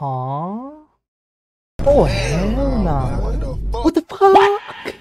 Huh? Oh hell no! What the fuck?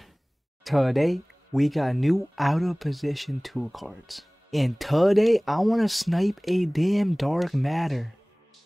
Today we got new out of position tool cards. And today I want to snipe a damn dark matter.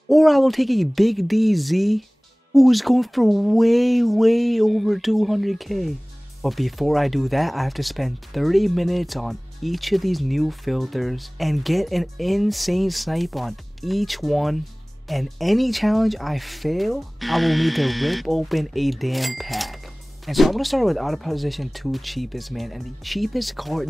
Or I will take a big DZ who is going for way way over 200k. But before I do that I have to spend 30 minutes on each of these new filters and get an insane snipe on each one and any challenge I fail, I will need to rip open a damn pack. And so I'm gonna start with out of position 2 cheapest man. And the cheapest card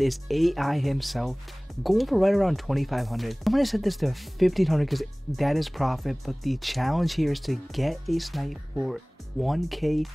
is AI himself going for right around 2500 I'm gonna set this to 1500 because that is profit but the challenge here is to get a snipe for 1k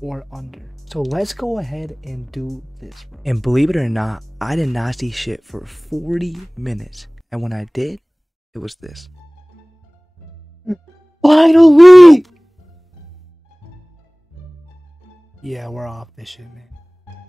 or under. So let's go ahead and do this and believe it or not I did not see shit for 40 minutes. And when I did it was this Finally! Yeah, we're off this shit, man.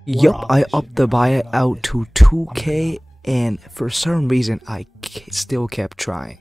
Yup, I upped the buy out to 2k and for some reason I still kept trying.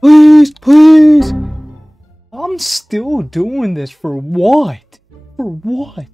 Please, please! I'm still doing this for what? For what?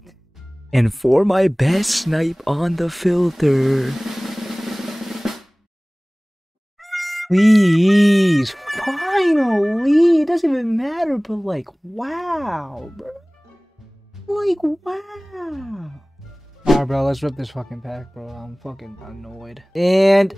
And for my best snipe on the filter. Please, finally! It doesn't even matter, but like, wow, bro. Like, wow. Alright, bro, let's rip this fucking pack, bro. I'm fucking annoyed. And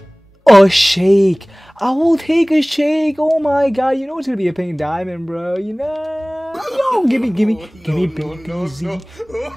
a shake. I will take a shake. Oh my god, you know it's gonna be a pink diamond, bro. You know? Yo, give me, give me, give me big DZ.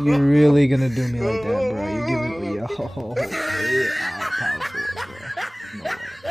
You're really gonna do me like that, bro. You're giving me, a yo.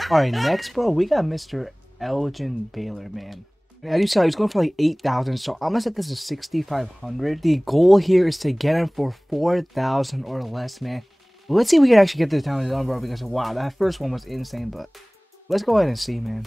Alright, next, bro, we got Mr. Elgin Baylor, man. As you saw, he was going for like 8,000, so I'm gonna set this to 6,500. The goal here is to get him for 4,000 or less, man. Let's see if we can actually get this down done, bro, because wow, that first one was insane, but let's go ahead and see, man.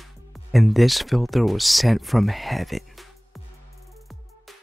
And this filter was sent from heaven.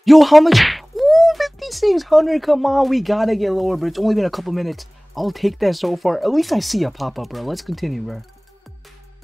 Yo, how much? Ooh, 5,600, come on, we gotta get lower, but it's only been a couple minutes. I'll take that so far. At least I see a pop-up, bro. Let's continue, bro.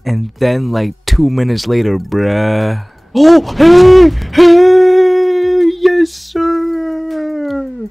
And then like two minutes later, bruh. Oh, hey, hey, yes, sir.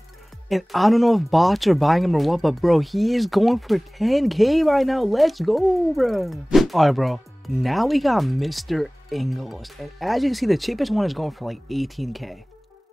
And I don't know if bots are buying him or what, but bro, he is going for 10k right now. Let's go, bro. All right, bro. Now we got Mr. Ingles. And as you can see, the cheapest one is going for like 18k.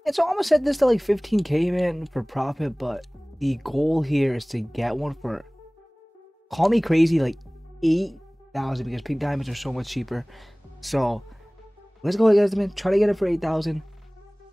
And so I'm gonna set this to like 15k, man, for profit. But the goal here is to get one for, call me crazy, like 8 thousand because pink diamonds are so much cheaper. So let's go, guys. Man, try to get it for eight thousand.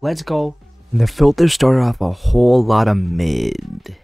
Let's go. And the filter started off a whole lot of mid.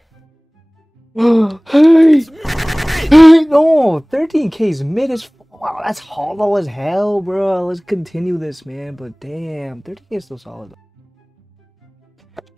hey, hey, no, 13k is mid as wow. That's hollow as hell, bro. Let's continue this, man. But damn, 13k is still solid.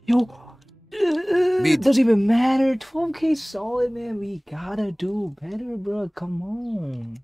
Yo, uh, it doesn't even matter. 12k solid, man. We gotta do better, bro. Come on.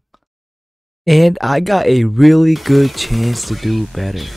And I got a really good chance to do better.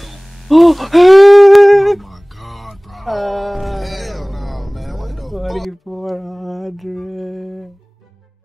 Oh, oh my god, bro. Uh, Hell no, man. What the 2400.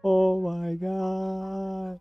Oh my god.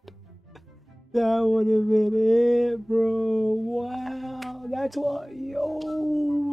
That would have been it, bro. Wow. That's what. Yo, bro.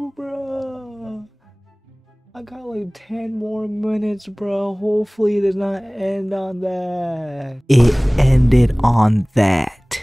I got like 10 more minutes, bro. Hopefully it does not end on that. It ended on that.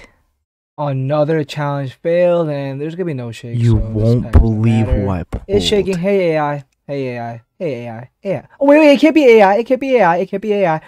Another challenge failed, and there's gonna be no shake. You so won't believe who I pulled. It's shaking. Hey AI. Hey AI. Hey AI. AI. Oh wait, wait. It can't be AI. It can't be AI. It can't be AI.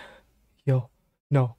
Yo. No.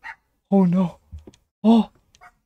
Oh no. Oh.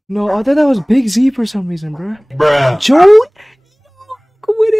No, I thought that was Big Z for some reason, bro. Bruh. Joe who it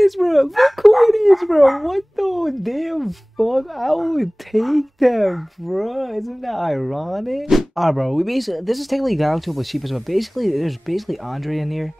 is, bro. Look who it is, bro. What the damn fuck? I would take that, bro. Isn't that ironic? Alright, bro. We basically this is technically Galaxy was cheapest, but basically there's basically Andre in here.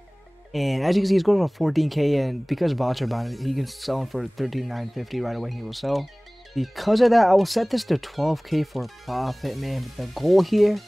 And as you can see, he's going for 14k, and because bots are it, he can sell him for 13950 right away. He will sell. Because of that, I will set this to 12k for profit, man. But the goal here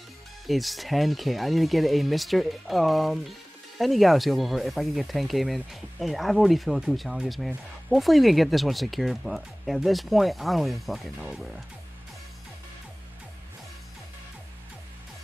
is 10k. I need to get a Mr. Um, any Galaxy over if I can get 10k, man. And I've already filled two challenges, man. Hopefully we can get this one secured, but at this point, I don't even fucking know, bro.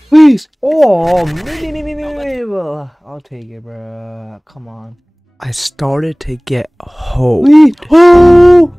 Please! Oh, me, me, me, me, me, me. I'll take it, bro. Come on. I started to get hoed. Oh!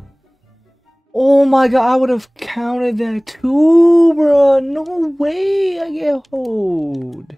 Oh my god, I would have counted that too, bro. No way I get hold.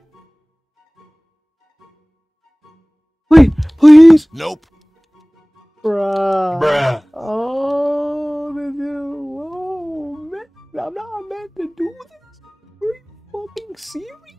Wait, please. Nope. Bruh. Bruh. Oh, this is, oh, man. I'm not meant to do this. Are you fucking serious?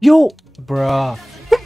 Yo, bruh.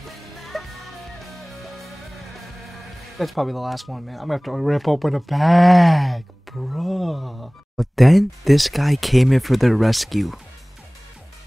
That's probably the last one, man. I'm gonna have to rip open a bag, bruh. But then this guy came in for the rescue.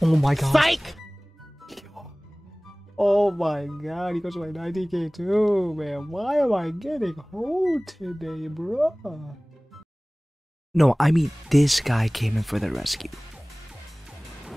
Oh my god. Psych! Oh my god, he goes to like 90k too, man. Why am I getting hold today, bro? No, I mean this guy came in for the rescue.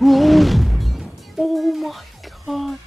Oh, oh my god.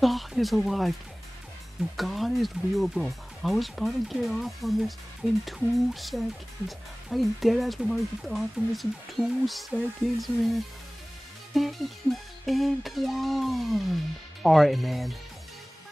God is alive. God is real, bro. I was about to get off on this in two seconds. I dead ass was about to get off on this in two seconds, man. Thank you, Antoine. Alright, man.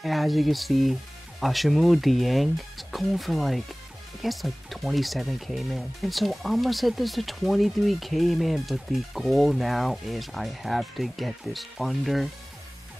As you can see, Ashimu Dieng is going for like, I guess like 27k, man. And so I'm gonna set this to 23k, man. But the goal now is I have to get this under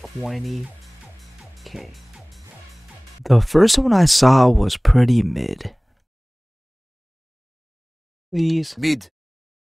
20k. The first one I saw was pretty mid. Please. Mid.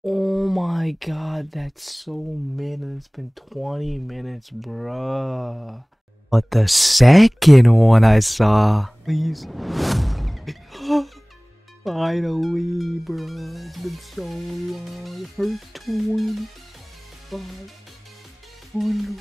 Oh my god, that's so mid and it's been 20 minutes, bruh. But the second one I saw. Please. Finally, bruh. It's been so long. First 25 hundred.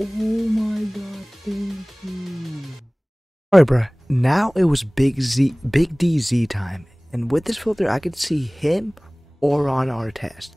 Oh my god, thank you. Alright, bruh. Now it was Big Z, Big DZ time. And with this filter, I could see him or Ron Artest.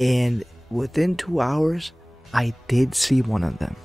And within two hours, I did see one of them.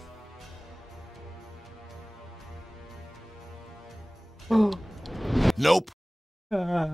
Oh. nope. Uh, no,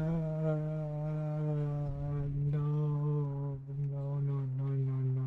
no, no, no, no, no,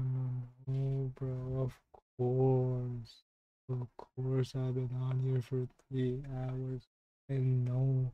no, bro. Of course, of course, I've been on here for three hours, and no,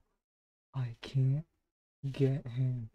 I can't get him.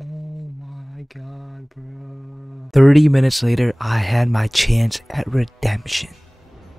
Oh my god, bro. 30 minutes later, I had my chance at redemption.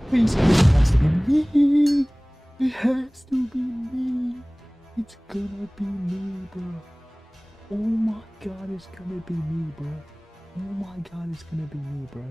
Please, it has to be me. It has to be me. It's gonna be me, bro. Oh my god, it's gonna be me, bro. Oh my god, it's gonna be me, bro.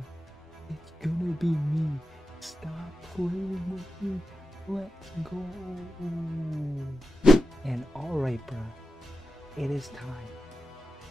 It's gonna be me. Stop playing with me. Let's go. And alright, bro. It is time.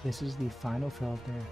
This is the final filter.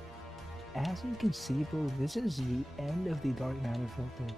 As you can see, bro, this is the end of the Dark Matter filter.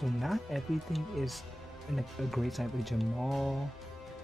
So not everything is in a, a great side like Jamal,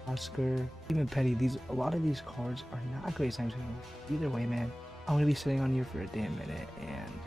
Oscar, even Pettit. These a lot of these cards are not great signs. Either way, man, I'm gonna be sitting on here for a damn minute, and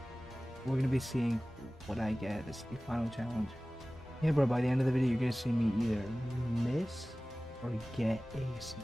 we're gonna be seeing what I get. This is the final challenge. Yeah, bro. By the end of the video, you're gonna see me either miss or get ace.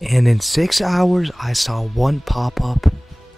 And in six hours, I saw one pop up,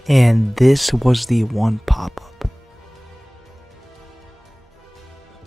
and this was the one pop up.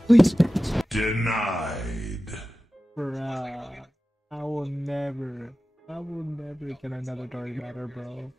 Please. Denied. Bruh, I will never, I will never get another dark matter, bro.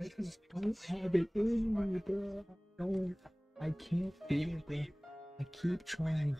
I just don't have it in me, bro. I don't, I can't feel it, bro. I keep trying,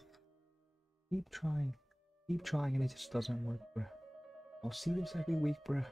keep trying, keep trying, and it just doesn't work, bro. I'll see this every week, bro.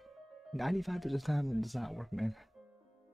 95% of the time it does not work, man.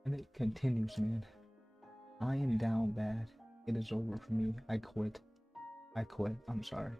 And it continues, man. I am down bad. It is over for me. I quit. I quit. I'm sorry.